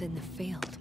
In the field.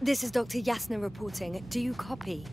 This is Dr. Yasna reporting. Do you copy?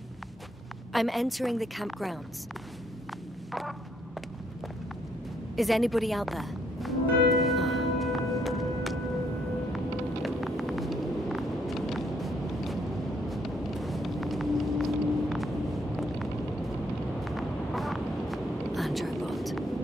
I'm entering the campgrounds. Is anybody out there? Ah.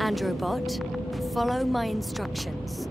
Androbot. Follow my instructions.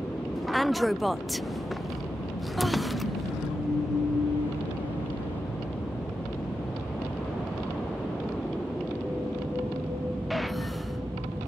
Androbot. Ah.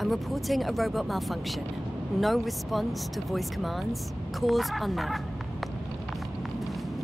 I'm reporting a robot malfunction. No response to voice commands. Cause unknown.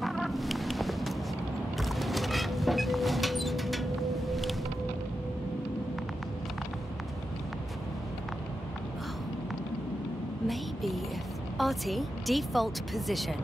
Oh. Maybe Default position.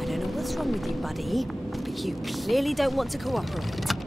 I don't know what's wrong with you, buddy, but you clearly don't want to cooperate.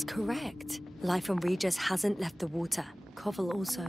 Was correct. Life on Regis hasn't left the water. Koval also.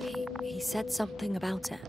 He, he said something about it.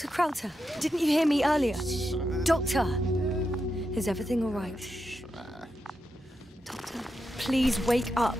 Dr. Krauter, didn't you hear me earlier? Doctor! Is everything all right? Doctor, please wake up.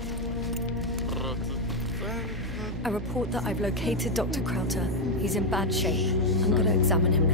I report that I've located Dr. Krauter. He's in bad shape. I'm gonna examine him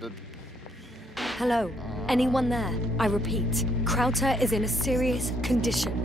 now. Hello? Anyone there? I repeat, Krauter is in a serious condition.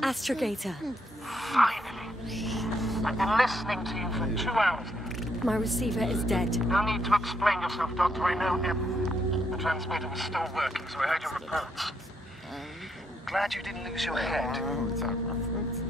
Astrogator, Finally. I've been listening to you for two hours now. my receiver is dead. No need to explain yourself, Doctor. I know him. The transmitter was still working, so I heard your reports. Glad you didn't lose your head.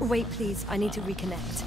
Wait, please. I need to reconnect.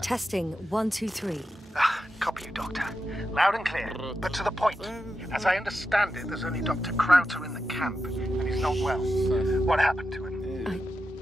Testing one, two, three. Copy you, Doctor. Loud and clear, but to the point. As I understand it, there's only Dr. Krauter in the camp, and he's not well. What happened to him?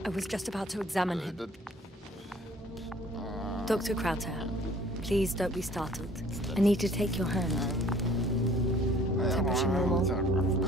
I, I was just about to examine him. Dr. Krauter, please don't be startled. I need to take your hand. Temperature normal.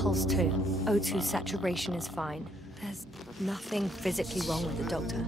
Pulse 2. O2 saturation is fine. There's nothing physically wrong with the doctor.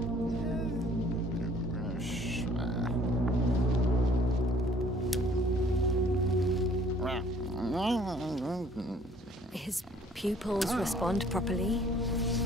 Pupils respond properly.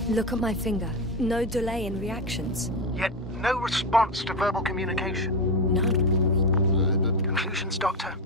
Look at my finger. No delay in reactions. Yet no response to verbal communication. None. Conclusions, Doctor?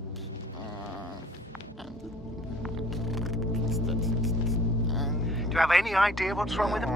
Do you have any idea what's wrong with him?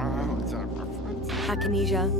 Akinesia,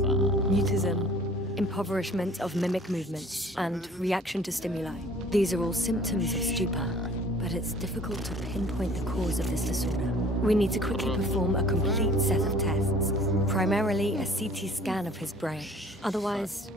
mutism, impoverishment of mimic movements, and reaction to stimuli. These are all symptoms of stupor, but it's difficult to pinpoint the cause of this disorder. We need to quickly perform a complete set of tests, primarily a CT scan of his brain. Otherwise,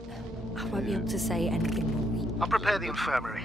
I won't be able to say anything more. I'll prepare the infirmary.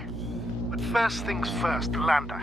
But first things first, lander.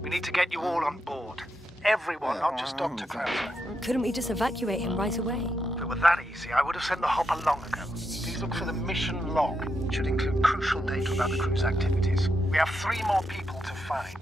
We need to get you all on board. Everyone, not just Dr. Krauter. Couldn't we just evacuate him right away? If it were that easy, I would have sent the hopper long ago. Please look for the mission log. It should include crucial data about the crew's activities. We have three more people to find,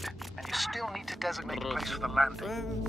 still need to designate a place for the landing.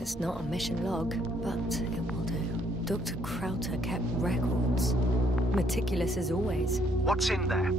It's not a mission log, Dr. Krauter kept records. Meticulous as always. What's in there?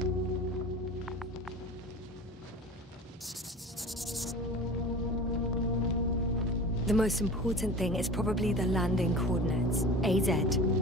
The most important thing is probably the landing coordinates. AZ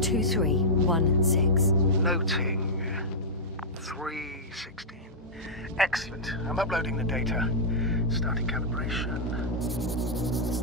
2316. Noting. 316. Excellent. I'm uploading the data. Starting calibration.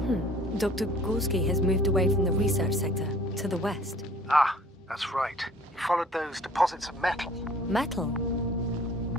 Hmm. Dr. Gorski has moved away from the research sector to the west. Ah, that's right. He followed those deposits of metal. Metal?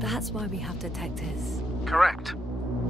That's why we have detectors. Correct.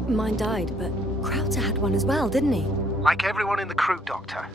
Mine died, but Krauter had one as well, didn't he? Like everyone in the crew, Doctor.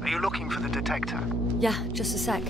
Are you looking for the detector? Yeah, just a sec.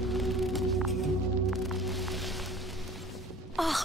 Oh,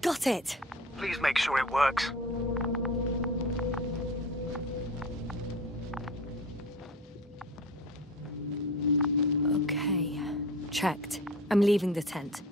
got it. Please make sure it works. Checked. I'm leaving the tent.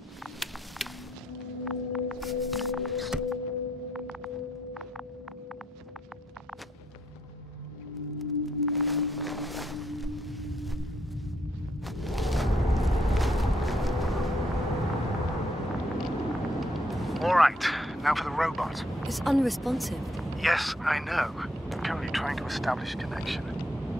All right, now for the robot. It's unresponsive. Yes, I know. I'm currently trying to establish a connection.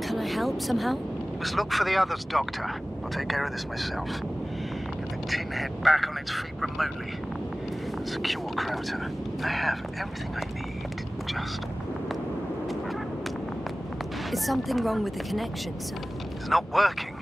Can I help somehow? Must look for the others, Doctor. I'll take care of this myself. Get the tin head back on its feet remotely. And secure Krauter. I have everything I need. Just. Is something wrong with the connection, sir? It's not working.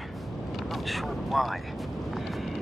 Not sure why.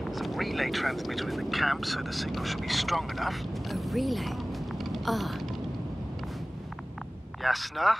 There's a relay transmitter in the camp, so the signal should be strong enough. A relay? Ah, Yasna,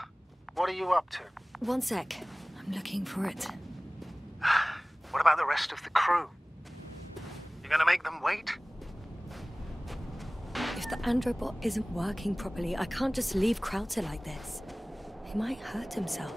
what are you up to? one sec. I'm looking for it. What about the rest of the crew? You're gonna make them wait? If the Androbot isn't working properly, I can't just leave Krauter like this. He might hurt himself.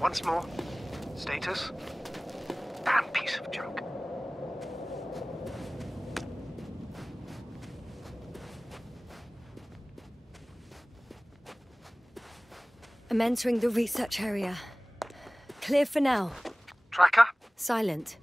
Once more. Status? Damn piece of junk. I'm entering the research area. Clear for now. Tracker? Silent.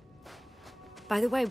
By the way,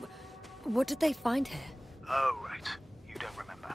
what did they find here? Oh, right. You don't remember.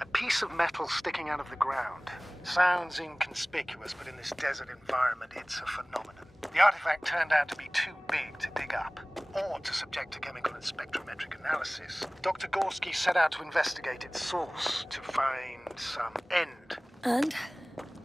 A piece of metal sticking out of the ground. Sounds inconspicuous, but in this desert environment, it's a phenomenon. The artifact turned out to be too big to dig up, or to subject to chemical and spectrometric analysis. Dr. Gorski set out to investigate its source to find some end. And?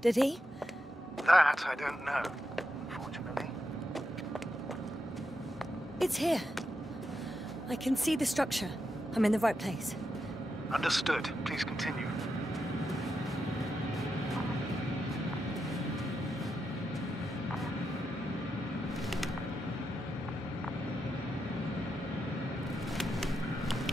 Did he? That I don't know, unfortunately. It's here. I can see the structure. I'm in the right place. Understood. Please continue.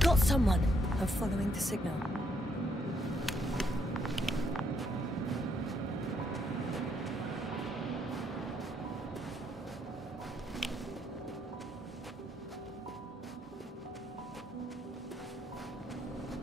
Got someone. I'm following the signal.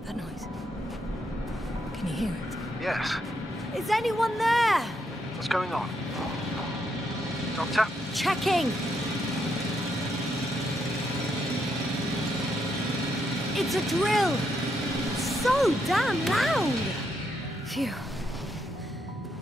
That noise. Can you hear it? Yes. Is anyone there? What's going on? Doctor? Checking. It's a drill. So damn loud. Phew.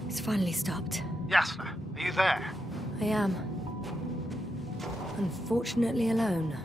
It's finally stopped. Yasna, are you there? I am. Unfortunately alone.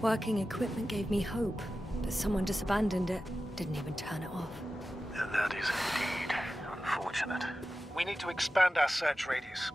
Working equipment gave me hope, but someone just abandoned it. Didn't even turn it off. That is indeed unfortunate. We need to expand our search radius.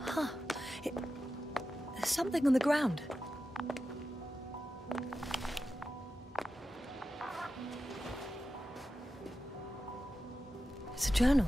Huh. It, there's something on the ground. It's a journal.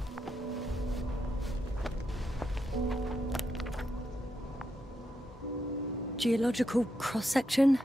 Geological cross-section,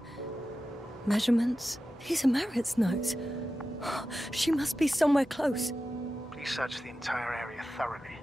measurements. These are Marit's notes. She must be somewhere close. Please search the entire area thoroughly.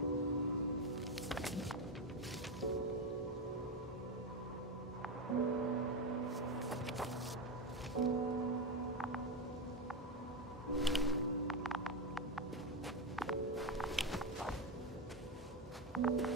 I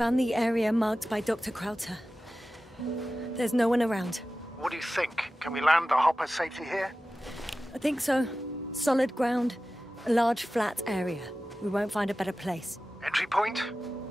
found the area marked by Dr. Krauter. There's no one around. What do you think? Can we land the hopper safely here? I think so. Solid ground, a large flat area. We won't find a better place. Entry point?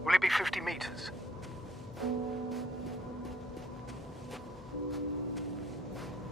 Will it be 50 meters?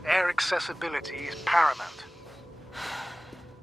Air accessibility is paramount.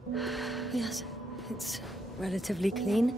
Yes, it's relatively clean.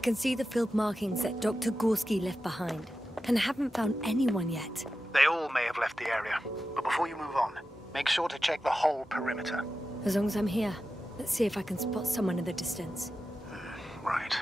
Can see the field markings that Dr. Gorski left behind, and I haven't found anyone yet. They all may have left the area. But before you move on, make sure to check the whole perimeter. As long as I'm here, let's see if I can spot someone in the distance. Hmm, right.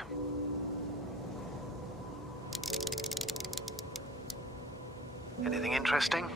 Anything interesting?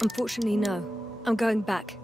Unfortunately, no. I'm going back.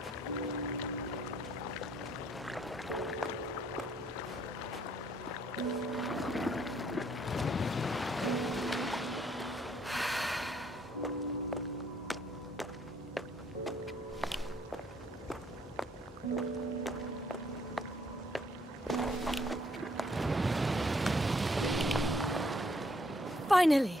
Finally!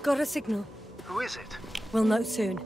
Got a signal. Who is it? We'll know soon.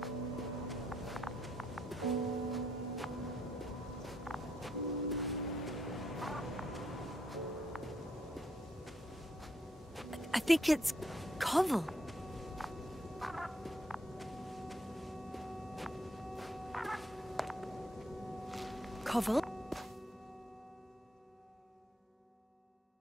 I think it's Koval. Koval?